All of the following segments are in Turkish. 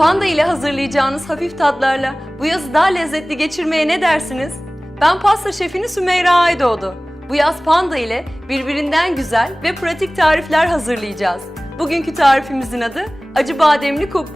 Panda ile hazırlayacağınız hafif tatlarla bu yazı daha lezzetli geçirmeye ne dersiniz? Ben pasta şefini Sümeyra Aydoğdu. Bu yaz panda ile birbirinden güzel ve pratik tarifler hazırlayacağız. Bugünkü tarifimizin adı acı bademli kup.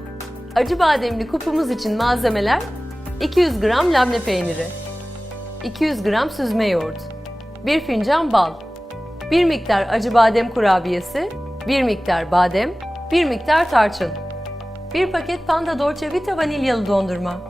Acı bademli kupumuz için malzemeler 200 gram labne peyniri, 200 gram süzme yoğurt, 1 fincan bal, 1 miktar acı badem kurabiyesi, 1 miktar badem, 1 miktar tarçın, 1 paket Panda Dolce Vita vanilyalı dondurma.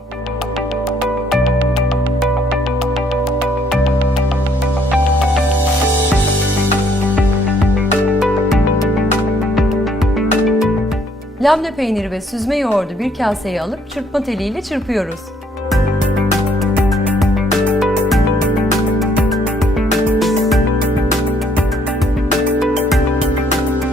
Labne peyniri ve süzme yoğurdu bir kaseye alıp çırpma teliyle çırpıyoruz.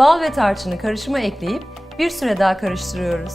Bal ve tarçını karışıma ekleyip bir süre daha karıştırıyoruz.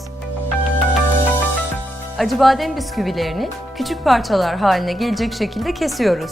Acı badem bisküvilerini küçük parçalar haline gelecek şekilde kesiyoruz.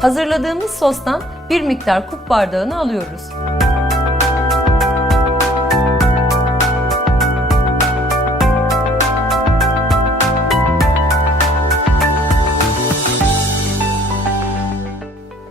Hazırladığımız sostan bir miktar kup bardağını alıyoruz.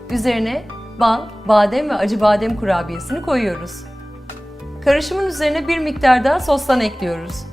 Üzerine bal, badem ve acı badem kurabiyesini koyuyoruz. Karışımın üzerine bir miktar daha sostan ekliyoruz.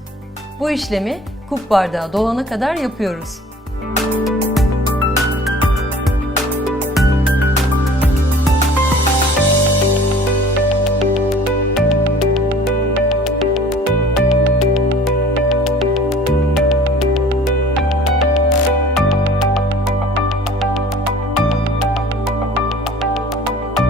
Bu işlemi kup bardağı dolana kadar yapıyoruz.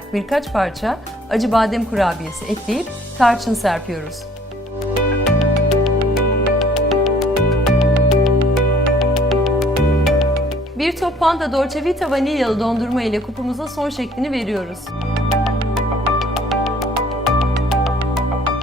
Olarak birkaç parça acı badem kurabiyesi ekleyip tarçın serpiyoruz. Bir top Panda Dolce Vita vanilyalı dondurma ile kupumuza son şeklini veriyoruz.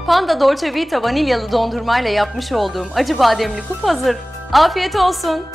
Panda Dolce Vita vanilyalı dondurma ile yapmış olduğum acı bademli kup hazır. Afiyet olsun.